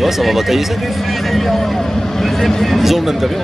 vois, ça va batailler ça. Ils ont le même camion.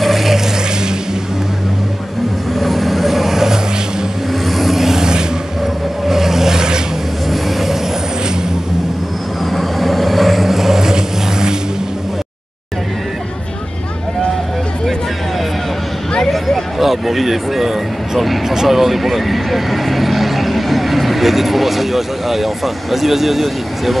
Vas-y, vas-y, vas-y, vas-y, c'est bon.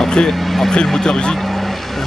Après, après le moteur usine,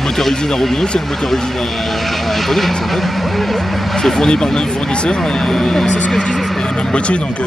moteur usine à Robineau, c'est le moteur usine à, à Éponyme, c'est fourni par le même fournisseur et, C'est ce que je disais. et le même boîtier, donc euh,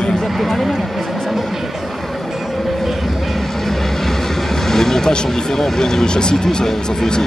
les montages sont différents. Au niveau châssis et tout, ça, ça fait aussi.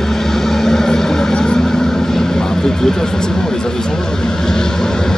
Après, le pilotage, forcément, les avis sont là.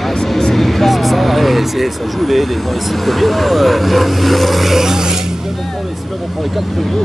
Ah, c'est- c'est c'est ça, ça joue les, les, dans les six premiers. là, ouais. Si même on prend les- si même on prend les quatre premiers, hein.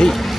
Ei!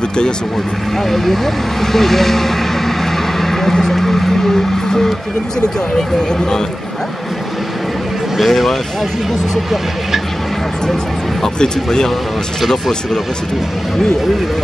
Peu de caillasse au moins. Ah, le Lyon, pourquoi il a j'ai l'impression que tu réduisais l'écart avec le Red Bull. Ouais. Hein Mais ouais, Ah, juste dans ce secteur. Ah, c'est vrai, c'est- après, de toute manière, hein, ça doit, faut assurer la place et tout. Oui, ah oui, oui,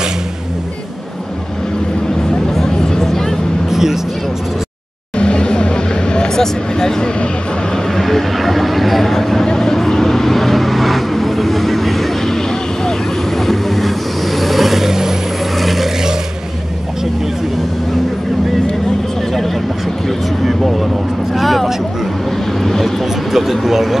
peut-être pouvoir le voir.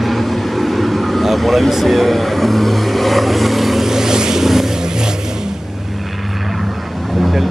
À mon avis, c'est. Euh... Lequel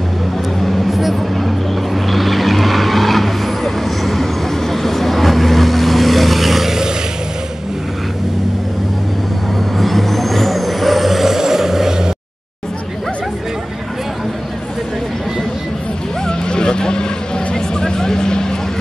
C'est le 23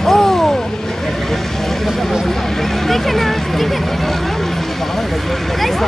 Oh Dès qu'elle a- dès qu'elle- Là, ils sont- Qui est sorti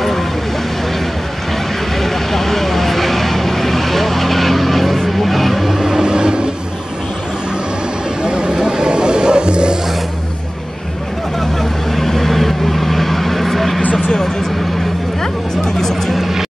alors, Jason Hein? C'est qui qui est sorti?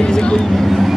Il fait